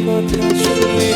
কথা শুনে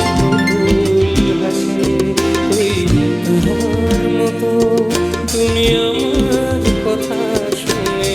তুমি কথা শুনে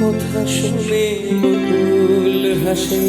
কথা শুনে হাসে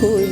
কই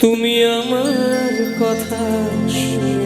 তুমি আমার কথা শুনে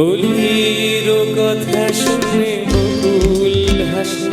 অলির কথা শুনে বকুল হাসে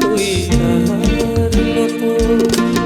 তুই তাহার মতো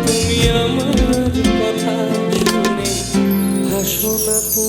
তুমি আমার কথা শুনে হাসো তো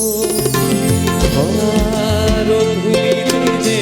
ধুলিতে যে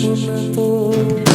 হাসো না তো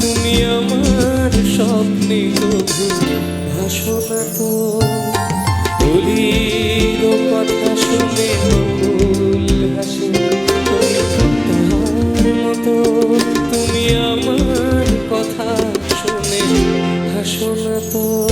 তুমি আমার স্বপ্নে তবু ভাসো না তো। অলির কথা শুনে বকুল মতো তুমি আমার কথা শুনে হাসো না তো।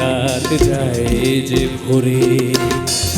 রাত যায় যে ভোরে।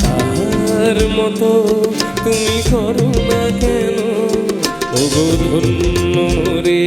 তাহার মতো তুমি করো না কেন? ওগো ধন্য রে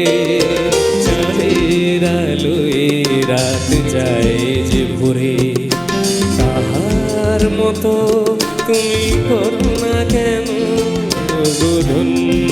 চাঁদের আলোয় রাত যায় যে ভোরে। তাহার মতো তুমি করো না কেন? ওগো ধন্য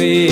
রে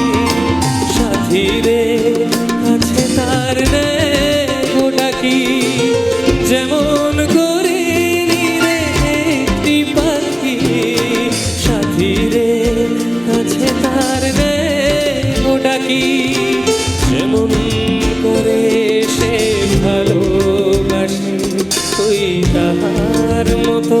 তাহার মতো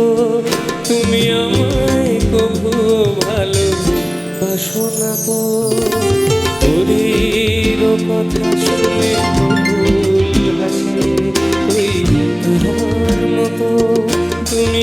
তুমি আমায় কবু ভালো বাসো না তো। তোরির কথা শুনে হাসে মতো তুমি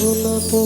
হাসো না তো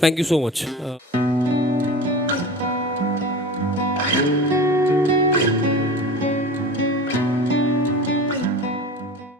থ্যাংক ইউ সো মাচ